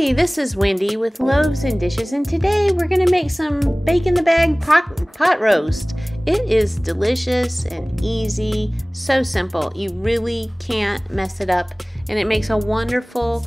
Hey, this is Wendy with Loaves and Dishes, and today we're going to make some bake in the bag pot, pot roast. It is delicious and easy, so simple. You really can't mess it up, and it makes a wonderful,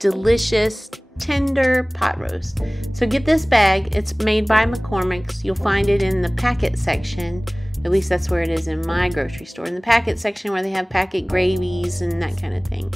delicious, tender pot roast. So get this bag. It's made by McCormick's. You'll find it in the packet section. At least that's where it is in my grocery store. In the packet section where they have packet gravies and that kind of thing.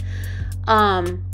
Um,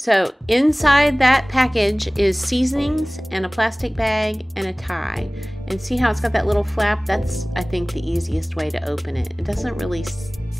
so inside that package is seasonings and a plastic bag and a tie. And see how it's got that little flap? That's, I think, the easiest way to open it. It doesn't really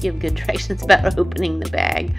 give good directions about opening the bag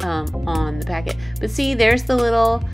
um, on the packet. But see, there's the little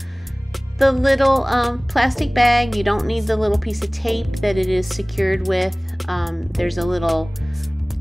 the little um, plastic bag. You don't need the little piece of tape that it is secured with. Um, there's a little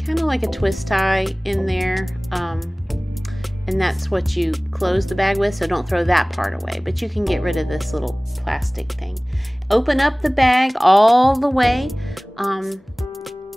kind of like a twist tie in there. Um, and that's what you close the bag with so don't throw that part away. But you can get rid of this little plastic thing. Open up the bag all the way. Um,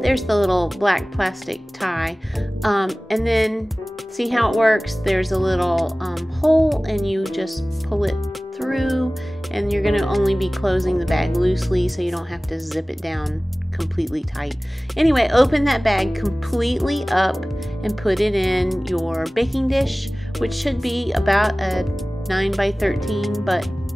there's the little black plastic tie. Um, and then see how it works? There's a little um, hole and you just pull it through and you're going to only be closing the bag loosely so you don't have to zip it down completely tight. Anyway, open that bag completely up and put it in your baking dish, which should be about a 9 by 13, but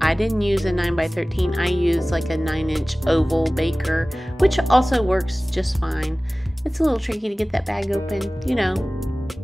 I didn't use a 9 by 13. I used like a 9 inch oval baker, which also works just fine. It's a little tricky to get that bag open, you know,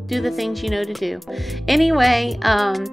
do the things you know to do. Anyway, um,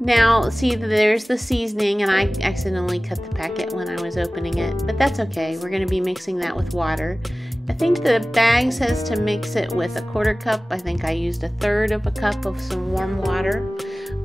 now, see, there's the seasoning, and I accidentally cut the packet when I was opening it, but that's okay. We're going to be mixing that with water. I think the bag says to mix it with a quarter cup. I think I used a third of a cup of some warm water.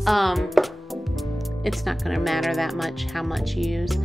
Um, it's not going to matter that much how much you use.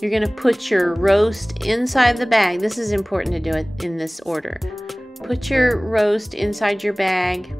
You're going to put your roast inside the bag. This is important to do it in this order. Put your roast inside your bag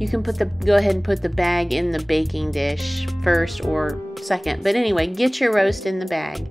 you can put the go ahead and put the bag in the baking dish first or second. But anyway, get your roast in the bag.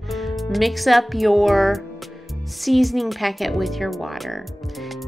Mix up your seasoning packet with your water.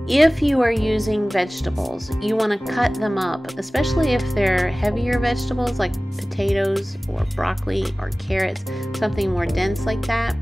If you are using vegetables, you want to cut them up, especially if they're heavier vegetables like potatoes or broccoli or carrots, something more dense like that.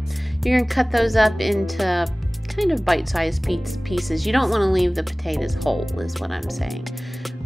You're going to cut those up into kind of bite-sized pieces. You don't want to leave the potatoes whole is what I'm saying.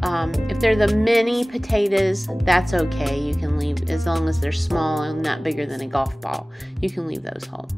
Um, if they're the mini potatoes, that's okay. You can leave as long as they're small and not bigger than a golf ball. You can leave those whole.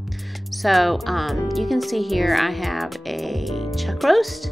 So um, you can see here I have a chuck roast.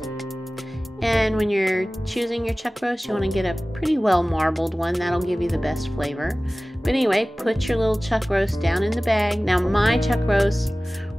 And when you're choosing your chuck roast, you want to get a pretty well marbled one. That'll give you the best flavor. But anyway, put your little chuck roast down in the bag. Now my chuck roasts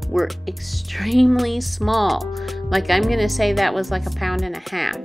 were extremely small. Like I'm going to say that was like a pound and a half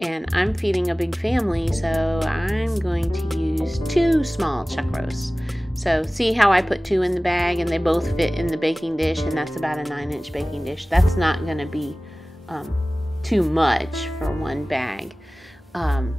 and I'm feeding a big family, so I'm going to use two small chuck roasts. So see how I put two in the bag and they both fit in the baking dish and that's about a nine inch baking dish. That's not going to be um, too much for one bag. Um,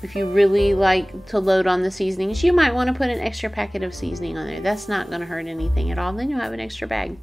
if you really like to load on the seasonings, you might want to put an extra packet of seasoning on there. That's not going to hurt anything at all. Then you'll have an extra bag.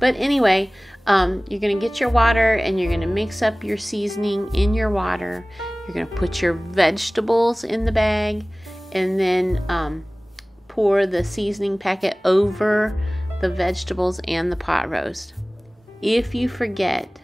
But anyway, um, you're going to get your water and you're going to mix up your seasoning in your water. You're going to put your vegetables in the bag and then um, pour the seasoning packet over the vegetables and the pot roast. If you forget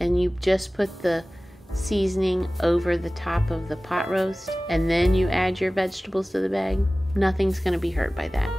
and you just put the seasoning over the top of the pot roast and then you add your vegetables to the bag, nothing's going to be hurt by that.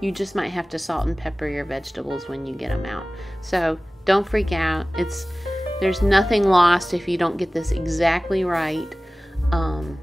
You just might have to salt and pepper your vegetables when you get them out. So don't freak out. It's there's nothing lost if you don't get this exactly right. Um,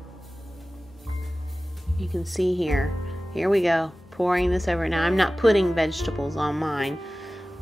you can see here. Here we go. Pouring this over. Now I'm not putting vegetables on mine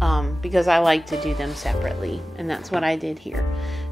um, because I like to do them separately, and that's what I did here.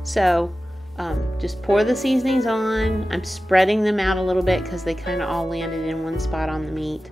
So um, just pour the seasonings on. I'm spreading them out a little bit because they kind of all landed in one spot on the meat.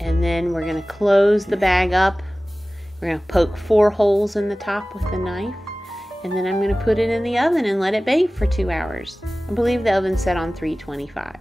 And then we're going to close the bag up. We're going to poke four holes in the top with the knife. And then I'm going to put it in the oven and let it bake for two hours. I believe the oven set on 325.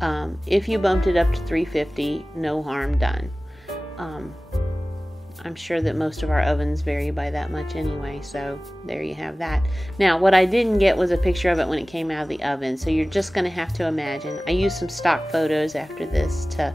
Um, if you bumped it up to 350, no harm done. Um, I'm sure that most of our ovens vary by that much anyway, so there you have that. Now, what I didn't get was a picture of it when it came out of the oven, so you're just going to have to imagine. I used some stock photos after this to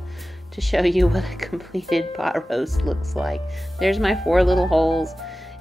to show you what a completed pot roast looks like. There's my four little holes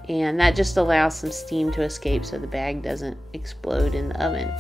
and that just allows some steam to escape so the bag doesn't explode in the oven.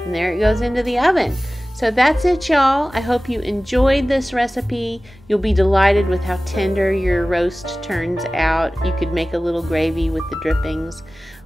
And there it goes into the oven. So that's it, y'all. I hope you enjoyed this recipe. You'll be delighted with how tender your roast turns out. You could make a little gravy with the drippings.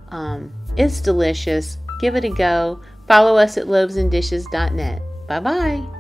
Um, it's delicious. Give it a go. Follow us at loavesanddishes.net. Bye bye.